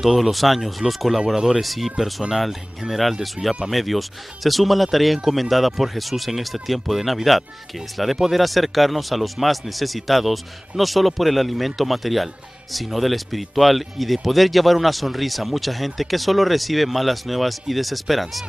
todos los años, los colaboradores y personal en general de Suyapa Medios se suman a la tarea encomendada por Jesús en este tiempo de Navidad, que es la de poder acercarnos a los más necesitados, no solo por el alimento material, sino del espiritual y de poder llevar una sonrisa a mucha gente que solo recibe malas nuevas y desesperanza.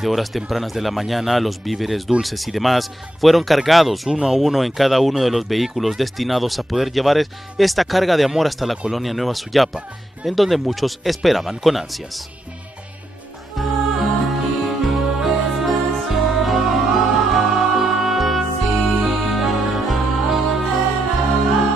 Desde horas tempranas de la mañana, los víveres dulces y demás fueron cargados uno a uno en cada uno de los vehículos destinados a poder llevar esta carga de amor hasta la colonia Nueva Suyapa, en donde muchos esperaban con ansias.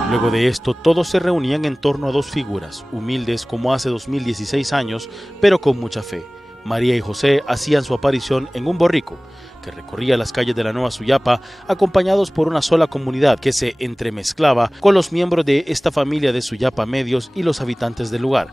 Luego de esto, todos se reunían en torno a dos figuras, humildes como hace 2016 años, pero con mucha fe. María y José hacían su aparición en un borrico que recorría las calles de la Nueva Suyapa acompañados por una sola comunidad que se entremezclaba con los miembros de esta familia de Suyapa Medios y los habitantes del lugar,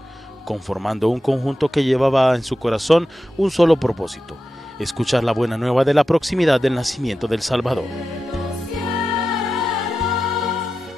conformando un conjunto que llevaba en su corazón un solo propósito, escuchar la buena nueva de la proximidad del nacimiento del Salvador.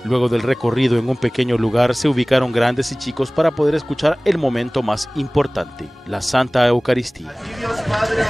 Luego del recorrido en un pequeño lugar se ubicaron grandes y chicos para poder escuchar el momento más importante, la Santa Eucaristía. Dios Padre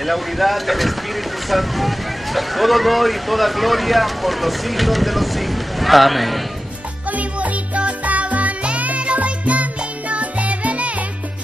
en la unidad del Espíritu Santo, todo honor y toda gloria por los siglos de los siglos. Amén.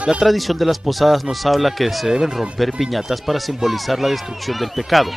La tradición de las posadas nos habla que se deben romper piñatas para simbolizar la destrucción del pecado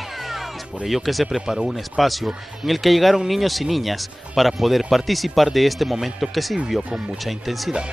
por ello que se preparó un espacio en el que llegaron niños y niñas para poder participar de este momento que se vivió con mucha intensidad.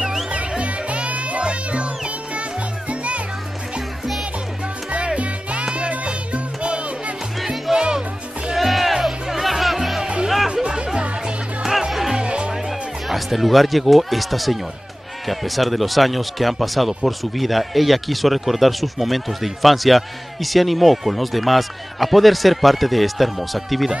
Hasta el lugar llegó esta señora a pesar de los años que han pasado por su vida, ella quiso recordar sus momentos de infancia y se animó con los demás a poder ser parte de esta hermosa actividad.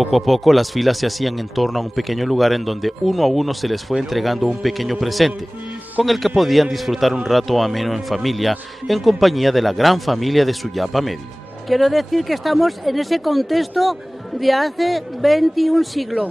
Poco a poco las filas se hacían en torno a un pequeño lugar en donde uno a uno se les fue entregando un pequeño presente, con el que podían disfrutar un rato ameno en familia, en compañía de la gran familia de Suyapa Medio. Quiero decir que estamos en ese contexto de hace 21 siglos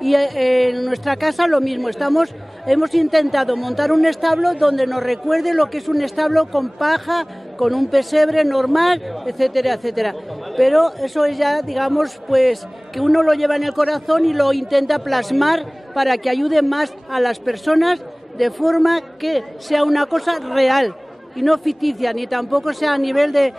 y eh, en nuestra casa lo mismo, estamos hemos intentado montar un establo donde nos recuerde lo que es un establo con paja, con un pesebre normal, etcétera, etcétera. Pero eso es ya, digamos, pues que uno lo lleva en el corazón y lo intenta plasmar para que ayude más a las personas de forma que sea una cosa real y no ficticia, ni tampoco sea a nivel de,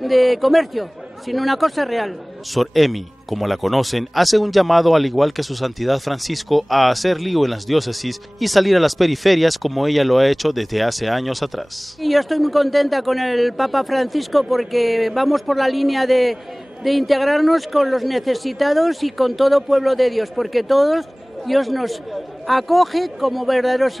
de comercio, sino una cosa real. Sor Emi, como la conocen, hace un llamado al igual que su santidad Francisco a hacer lío en las diócesis y salir a las periferias como ella lo ha hecho desde hace años atrás. Yo estoy muy contenta con el Papa Francisco porque vamos por la línea de, de integrarnos con los necesitados y con todo pueblo de Dios, porque todos Dios nos acoge como verdaderos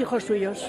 hijos suyos.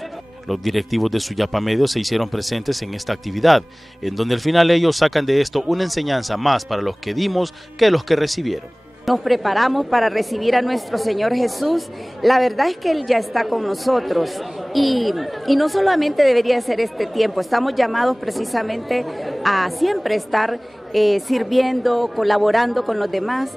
Los directivos de Suyapa Medio se hicieron presentes en esta actividad, en donde al final ellos sacan de esto una enseñanza más para los que dimos que los que recibieron. Nos preparamos para recibir a nuestro Señor Jesús. La verdad es que Él ya está con nosotros y, no solamente debería ser este tiempo, estamos llamados precisamente a siempre estar eh, sirviendo, colaborando con los demás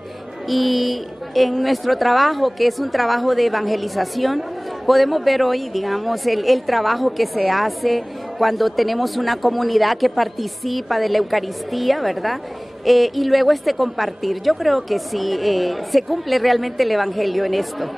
y en nuestro trabajo, que es un trabajo de evangelización, podemos ver hoy, digamos, el, trabajo que se hace cuando tenemos una comunidad que participa de la Eucaristía, ¿verdad? Eh, y luego este compartir. Yo creo que sí, eh, se cumple realmente el Evangelio en esto.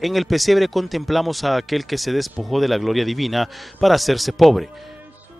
En el pesebre contemplamos a aquel que se despojó de la gloria divina para hacerse pobre,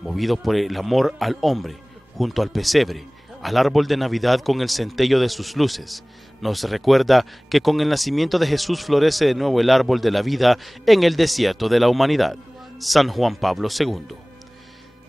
movido por el amor al hombre, junto al pesebre, al árbol de Navidad con el centello de sus luces nos recuerda que con el nacimiento de Jesús florece de nuevo el árbol de la vida en el desierto de la humanidad. San Juan Pablo II.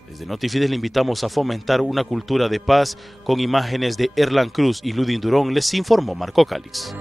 Desde Notifides le invitamos a fomentar una cultura de paz con imágenes de Erlan Cruz y Ludin Durón, les informó Marco Calix.